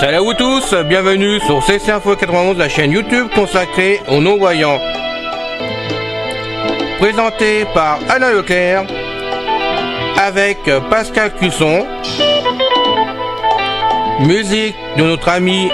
Salut à vous tous, bienvenue sur CC Info 91, la chaîne YouTube consacrée aux non-voyants. Présenté par Alain Leclerc, avec Pascal Cusson, musique de notre ami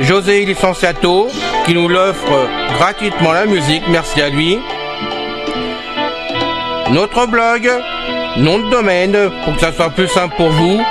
José Licenciato, qui nous l'offre gratuitement la musique, merci à lui. Notre blog, nom de domaine, pour que ça soit plus simple pour vous,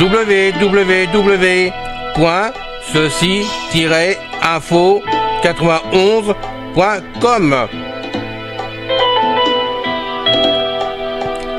www.ceci-info91.com.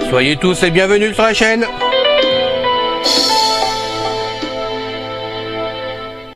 Soyez tous et bienvenus sur la chaîne.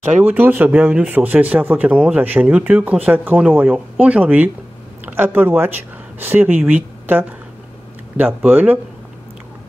Salut à tous, bienvenue sur CC Info 91, la chaîne YouTube consacrée aux non-voyants. Aujourd'hui, Apple Watch série 8 d'Apple,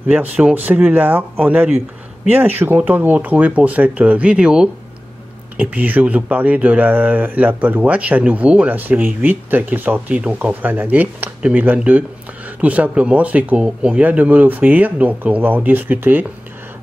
version cellulaire en alu. Bien, je suis content de vous retrouver pour cette euh, vidéo. Et puis je vais vous parler de l'Apple Watch à nouveau, la série 8 qui est sortie donc en fin d'année 2022. Tout simplement, c'est qu'on vient de me l'offrir, donc on va en discuter.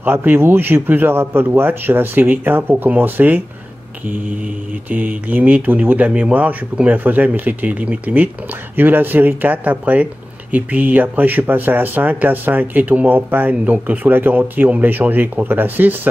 Rappelez-vous, j'ai eu plusieurs Apple Watch, la série 1 pour commencer, qui était limite au niveau de la mémoire, je sais plus combien elle faisait, mais c'était limite limite. J'ai eu la série 4 après, et puis après, je suis passé à la 5. La 5 est tombée en panne, donc sous la garantie, on me l'a changé contre la 6.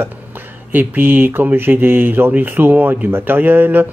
Et puis, comme j'ai des ennuis souvent avec du matériel,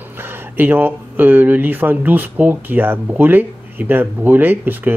ayant euh, le Lifan 12 Pro qui a brûlé, bien brûlé, puisque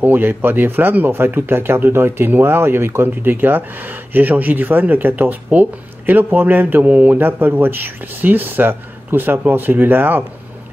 bon, il n'y avait pas des flammes, mais enfin toute la carte dedans était noire, il y avait quand même du dégât. J'ai changé d'iPhone, le 14 Pro. Et le problème de mon Apple Watch 6, tout simplement cellulaire,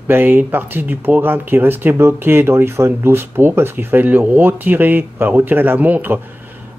ben, une partie du programme qui est resté bloqué dans l'iPhone 12 Pro parce qu'il fallait le retirer, enfin, retirer la montre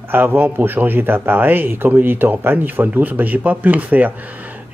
avant pour changer d'appareil et comme il était en panne, l'iPhone 12, ben, j'ai pas pu le faire.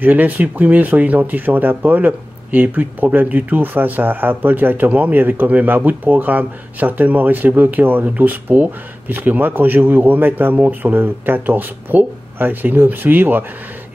Je l'ai supprimé sur l'identifiant d'Apple. Il n'y a plus de problème du tout face à Apple directement, mais il y avait quand même un bout de programme certainement resté bloqué en 12 Pro, puisque moi, quand j'ai voulu remettre ma montre sur le 14 Pro, c'est nous me suivre,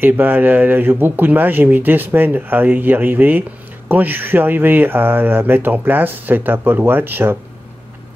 et ben j'ai beaucoup de mal, j'ai mis des semaines à y arriver. Quand je suis arrivé à mettre en place cet Apple Watch,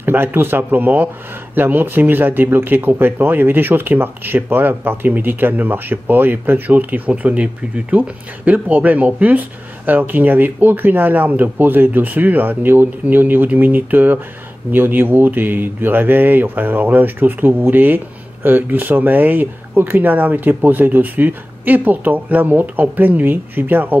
ben, tout simplement, la montre s'est mise à débloquer complètement. Il y avait des choses qui ne marchaient pas, la partie médicale ne marchait pas, il y avait plein de choses qui fonctionnaient plus du tout. Et le problème en plus, alors qu'il n'y avait aucune alarme de poser dessus, hein, ni, au, niveau du minuteur, ni au niveau du réveil, enfin l'horloge, tout ce que vous voulez, euh, du sommeil, aucune alarme était posée dessus. Et pourtant, la montre en pleine nuit, je dis bien en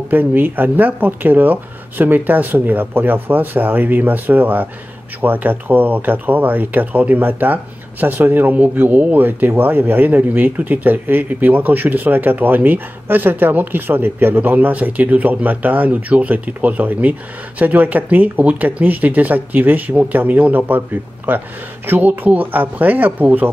pleine nuit, à n'importe quelle heure, se mettait à sonner. La première fois, ça arrivé ma soeur à, je crois, à 4h, 4h, à 4h du matin. Ça sonnait dans mon bureau, euh, était voir, il n'y avait rien allumé, tout était. Et, puis moi, quand je suis descendu à 4h30, ben, c'était la montre qui sonnait. Puis le lendemain, ça a été 2h du matin, un autre jour, ça a été 3h30. Ça a duré 4 nuits. Au bout de 4 nuits, je l'ai désactivé, je dis bon, terminé, on n'en parle plus. Voilà. Je vous retrouve après pour vous en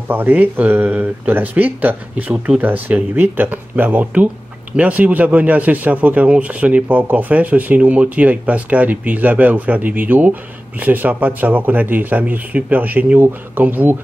parler euh, de la suite, et surtout de la série 8. Mais avant tout, Merci de vous abonner à CC Info 41 si ce n'est pas encore fait. Ceci nous motive avec Pascal et puis Isabelle à vous faire des vidéos. Puis c'est sympa de savoir qu'on a des amis super géniaux comme vous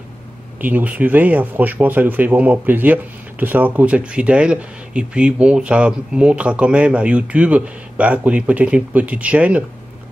qui nous suivez. Hein. Franchement, ça nous fait vraiment plaisir de savoir que vous êtes fidèles. Et puis, bon, ça montre quand même à YouTube bah, qu'on est peut-être une petite chaîne.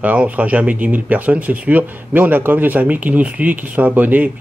Hein, on sera jamais 10 000 personnes, c'est sûr. Mais on a quand même des amis qui nous suivent, qui sont abonnés.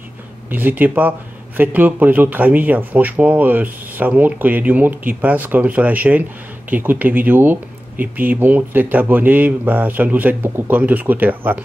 N'hésitez pas, faites-le pour les autres amis. Hein. Franchement, euh, ça montre qu'il y a du monde qui passe quand même sur la chaîne, qui écoute les vidéos. Et puis, bon, d'être abonné, bah, ça nous aide beaucoup quand même de ce côté-là.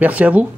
Merci à vous.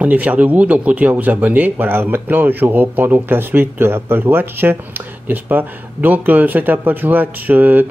On est fiers de vous, donc continuez à vous abonner. Voilà, maintenant je reprends donc la suite de Apple Watch, n'est-ce pas? Donc euh, cet Apple Watch 6 euh,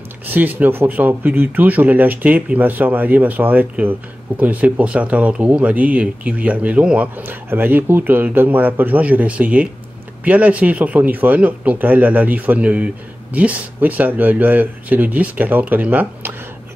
ne fonctionne plus du tout, je voulais l'acheter, puis ma soeur m'a dit, ma soeur Arlette, que vous connaissez pour certains d'entre vous, m'a dit, euh, qui vit à la maison, hein, elle m'a dit, écoute, donne-moi l'Apple Watch, je vais l'essayer. Puis elle a essayé sur son iPhone, donc elle, a l'iPhone 10, oui ça, c'est le 10 qu'elle a entre les mains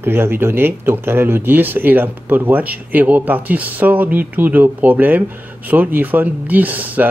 que j'avais donné. Donc a le 10 et l'Apple Watch est reparti sans du tout de problème sur l'iPhone 10.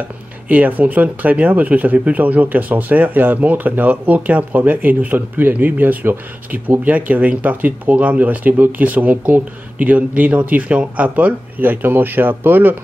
Et elle fonctionne très bien parce que ça fait plusieurs jours qu'elle s'en sert et la montre n'a aucun problème et ne sonne plus la nuit bien sûr. Ce qui prouve bien qu'il y avait une partie de programme de rester bloqué sur mon compte l'identifiant Apple, directement chez Apple.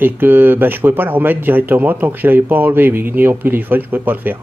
et que bah, je pouvais pas la remettre directement tant que je l'avais pas enlevé. N'ayant plus l'iPhone, je pouvais pas le faire.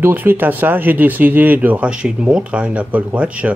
Donc suite à ça, j'ai décidé de racheter une montre, hein, une Apple Watch,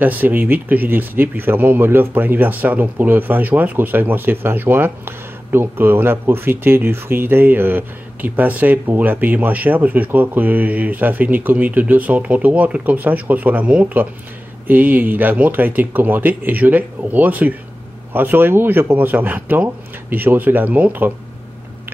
la série 8 que j'ai décidé. Puis finalement, on me l'offre pour l'anniversaire, donc pour le fin juin, parce que vous savez, moi c'est fin juin. Donc euh, on a profité du free day euh, qui passait pour la payer moins cher, parce que je crois que ça a fait une économie de 230 euros, truc comme ça, je crois, sur la montre. Et la montre a été commandée et je l'ai reçue. Rassurez-vous, je commence à maintenant, mais j'ai reçu la montre.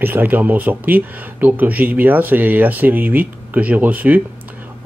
Et je suis agréablement surpris. Donc euh, j'ai dit bien, c'est la série 8 que j'ai reçue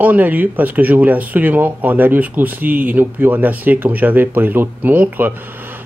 en alu parce que je voulais absolument en alu ce coup-ci et non plus en acier comme j'avais pour les autres montres.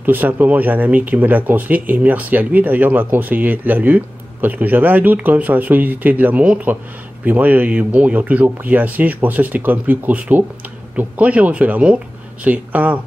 Tout simplement, j'ai un ami qui me l'a conseillé et merci à lui d'ailleurs m'a conseillé l'alu parce que j'avais un doute quand même sur la solidité de la montre. Et puis moi, bon, ils ont toujours pris assez, je pensais que c'était quand même plus costaud. Donc quand j'ai reçu la montre, c'est un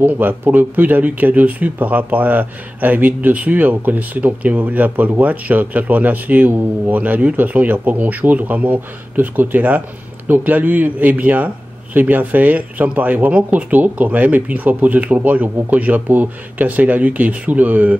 Bon, bah, pour le peu d'alu qu'il y a dessus par rapport à, la vide dessus, vous connaissez donc les Apple Watch, euh, que ce soit en acier ou en alu, de toute façon, il n'y a pas grand chose vraiment de ce côté-là. Donc l'alu est bien, c'est bien fait, ça me paraît vraiment costaud quand même, et puis une fois posé sur le bras, je vois pourquoi j'irais pas casser l'alu qui est sous le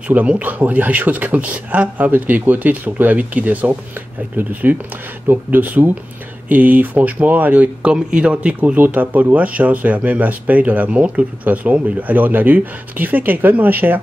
sous la montre, on va dire des choses comme ça, hein, parce que les côtés, c'est surtout la vitre qui descend avec le dessus. Donc dessous, et franchement, elle est comme identique aux autres Apple Watch, hein, c'est le même aspect de la montre de toute façon, mais elle en alu, ce qui fait qu'elle est quand même moins chère.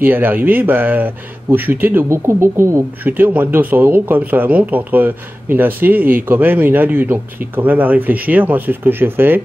Et à l'arrivée, bah, vous chutez de beaucoup, beaucoup. Vous chutez au moins de 200 euros quand même sur la montre entre une AC et quand même une alu. Donc c'est quand même à réfléchir. Moi, c'est ce que j'ai fait.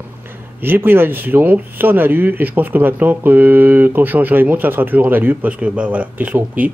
J'ai pris ma décision sans alu et je pense que maintenant que quand je changerai les montres, ça sera toujours en alu parce que bah voilà, question surpris.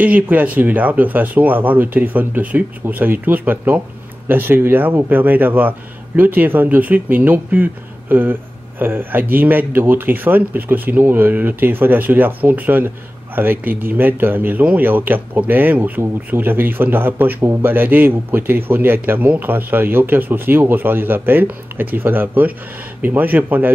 Et j'ai pris la cellulaire de façon à avoir le téléphone dessus, parce que vous savez tous maintenant, la cellulaire vous permet d'avoir le téléphone dessus, mais non plus euh, euh, à 10 mètres de votre iPhone, puisque sinon le, téléphone à cellulaire fonctionne avec les 10 mètres de la maison, il n'y a aucun problème. Ou si, vous avez l'iPhone dans la poche pour vous balader, vous pouvez téléphoner avec la montre, hein, ça, il n'y a aucun souci, vous recevez des appels avec le téléphone dans la poche. Mais moi, je vais prendre la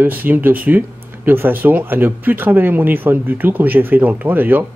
eSIM dessus, de façon à ne plus travailler mon iPhone du tout, comme j'ai fait dans le temps d'ailleurs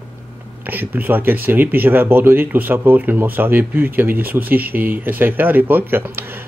je sais plus sur quelle série, puis j'avais abandonné tout simplement parce que je ne m'en servais plus, qu'il y avait des soucis chez SFR à l'époque.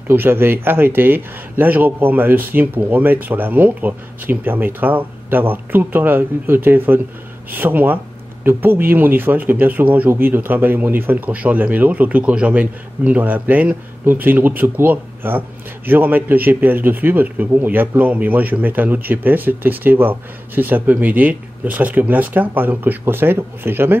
Donc j'avais arrêté. Là, je reprends ma eSIM pour remettre sur la montre, ce qui me permettra d'avoir tout le temps le téléphone sur moi, de pas oublier mon iPhone, parce que bien souvent j'oublie de trimballer mon iPhone quand je sors de la maison, surtout quand j'emmène une dans la plaine. Donc c'est une route secours. Hein. Je vais remettre le GPS dessus, parce que bon, il y a plan, mais moi je vais mettre un autre GPS et tester, voir si ça peut m'aider. Ne serait-ce que Blascar, par exemple, que je possède, on ne sait jamais,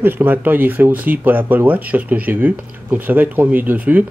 parce que maintenant il est fait aussi pour l'Apple Watch, c'est ce que j'ai vu. Donc ça va être remis dessus.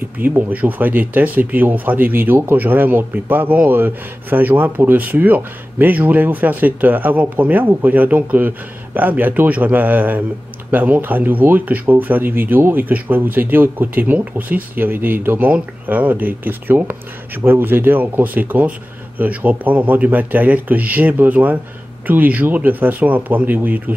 Et puis bon, je vous ferai des tests et puis on fera des vidéos quand j'aurai la montre, mais pas avant euh, fin juin pour le sûr. Mais je voulais vous faire cette euh, avant-première. Vous pourrez donc euh, bah, bientôt j'aurai ma, montre à nouveau et que je pourrai vous faire des vidéos et que je pourrai vous aider au côté montre aussi s'il y avait des demandes, hein, des questions. Je pourrais vous aider en conséquence. je reprends vraiment du matériel que j'ai besoin tous les jours de façon à pouvoir me débrouiller tout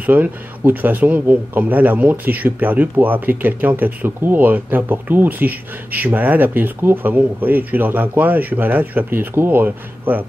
seul ou de façon, bon, comme là, la montre, si je suis perdu pour appeler quelqu'un en cas de secours, euh, n'importe où, si je, suis malade, appeler le secours, enfin bon, vous voyez, je suis dans un coin, je suis malade, je vais appeler le secours, euh, voilà,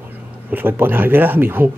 je ne souhaite pas en arriver là, mais bon,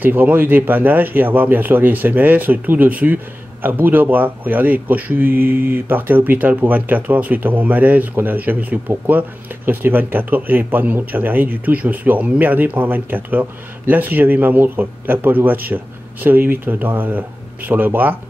c'est vraiment du dépannage et avoir bien sûr les SMS, tout dessus, à bout de bras. Regardez, quand je suis parti à l'hôpital pour 24 heures suite à mon malaise, qu'on n'a jamais su pourquoi, je restais 24 heures, j'avais pas de montre, j'avais rien du tout, je me suis emmerdé pendant 24 heures. Là, si j'avais ma montre, l'Apple Watch série 8 dans, sur le bras,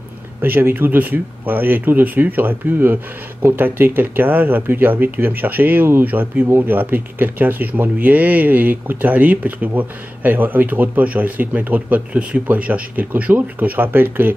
j'avais tout dessus. Voilà, j'avais tout dessus. J'aurais pu euh, contacter quelqu'un, j'aurais pu dire vite tu viens me chercher, ou j'aurais pu bon appeler quelqu'un si je m'ennuyais et écouter un livre, parce que moi avec Rodpot, j'aurais essayé de mettre Rodpot dessus pour aller chercher quelque chose, parce que je rappelle qu'il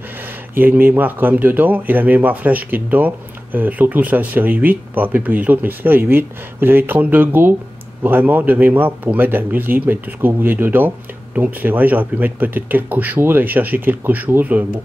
y a une mémoire quand même dedans, et la mémoire flash qui est dedans, euh, surtout sa série 8, pour rappeler plus les autres, mais série 8, vous avez 32 Go vraiment de mémoire pour mettre de la musique, mettre tout ce que vous voulez dedans. Donc c'est vrai, j'aurais pu mettre peut-être quelque chose, aller chercher quelque chose, euh, bon,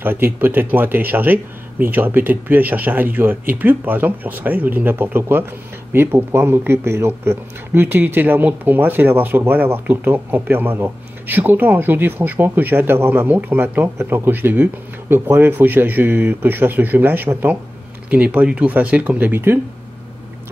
ça aurait été peut-être moins téléchargé, mais j'aurais peut-être pu aller chercher un livre et puis par exemple, j'en sais, je vous dis n'importe quoi, mais pour pouvoir m'occuper. Donc, euh, l'utilité de la montre pour moi, c'est l'avoir sur le bras, l'avoir tout le temps en permanent. Je suis content, hein, je vous dis franchement que j'ai hâte d'avoir ma montre maintenant, maintenant que je l'ai vue. Le problème, il faut que je, que je fasse le jumelage maintenant, ce qui n'est pas du tout facile comme d'habitude.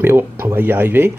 Mais bon, on va y arriver.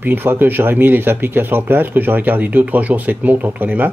Puis une fois que j'aurai mis les applications en place, que j'aurai gardé 2-3 jours cette montre entre les mains,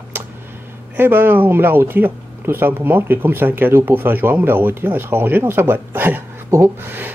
eh ben on me la retire tout simplement que comme c'est un cadeau pour fin juin, on me la retire, elle sera rangée dans sa boîte. bon,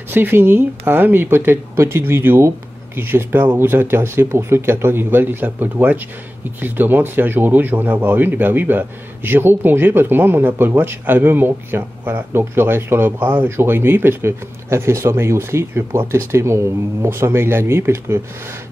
c'est fini, hein, mais peut-être petite vidéo qui j'espère va vous intéresser pour ceux qui attendent les nouvelles des Apple Watch et qui se demandent si un jour ou l'autre je vais en avoir une. Et eh ben oui, ben, j'ai replongé parce que moi mon Apple Watch elle me manque. Voilà, donc je reste sur le bras jour et nuit parce que elle fait sommeil aussi. Je vais pouvoir tester mon, mon sommeil la nuit parce que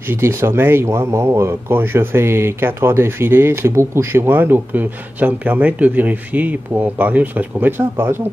j'ai des sommeils vraiment euh, quand je fais 4 heures d'affilée, c'est beaucoup chez moi donc euh, ça me permet de vérifier pour en parler ne serait-ce qu'au médecin par exemple.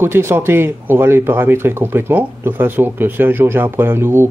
Côté santé, on va les paramétrer complètement, de façon que si un jour j'ai un problème nouveau,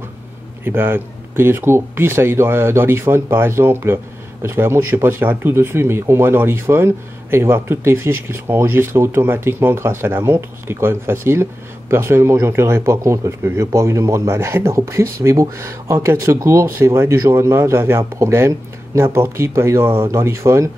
et eh ben, que les secours puissent aller dans, l'iPhone par exemple, parce que la montre, je sais pas s'il y aura tout dessus, mais au moins dans l'iPhone, et voir toutes les fiches qui seront enregistrées automatiquement grâce à la montre, ce qui est quand même facile. Personnellement, j'en tiendrai pas compte parce que j'ai pas envie de me malade en plus. Mais bon, en cas de secours, c'est vrai, du jour au lendemain, vous avez un problème. N'importe qui peut aller dans, l'iPhone,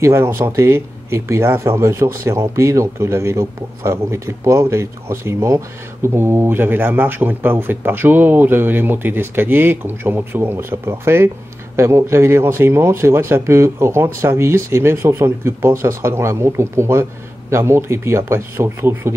il va dans santé, et puis là, à mesure, c'est rempli. Donc, vous, avez le, enfin, vous mettez le poids, vous avez le renseignement, vous avez la marche, combien de pas vous faites par jour, vous avez les montées d'escalier, comme je remonte souvent, ça peut bon, vous avez les renseignements, c'est vrai que ça peut rendre service, et même si on s'en occupe pas, ça sera dans la montre. Donc, pour moi, la montre, et puis après, sur,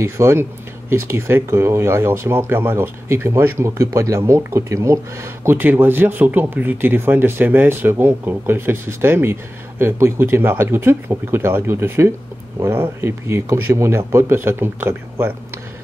phones, et ce qui fait y a les renseignements en permanence. Et puis moi, je m'occuperai de la montre, côté montre, côté loisir, surtout en plus du téléphone, de SMS, bon, vous connaissez le système, euh, pour écouter ma radio dessus, parce qu'on peut écouter la radio dessus. Voilà. Et puis, comme j'ai mon AirPod, ben, ça tombe très bien. Voilà.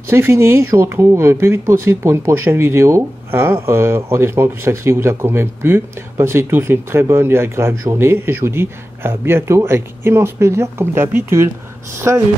C'est fini. Je vous retrouve le plus vite possible pour une prochaine vidéo. En espérant que celle-ci vous a quand même plu. Passez tous une très bonne et agréable journée. Et je vous dis à bientôt avec immense plaisir, comme d'habitude. Salut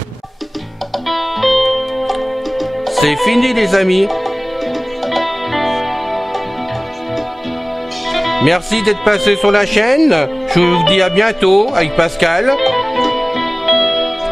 C'est fini, les amis. Merci d'être passé sur la chaîne. Je vous dis à bientôt avec Pascal.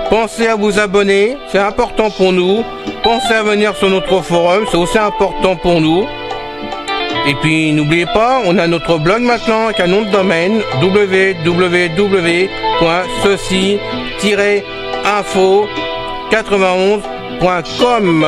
Pensez à vous abonner, c'est important pour nous. Pensez à venir sur notre forum, c'est aussi important pour nous. Et puis n'oubliez pas, on a notre blog maintenant avec un nom de domaine www.ceci-info91.com.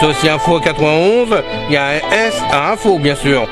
Ceci Info 91, il y a un S à info bien sûr.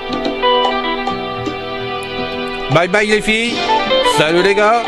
Bye bye les filles. Salut les gars.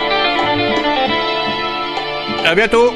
À bientôt.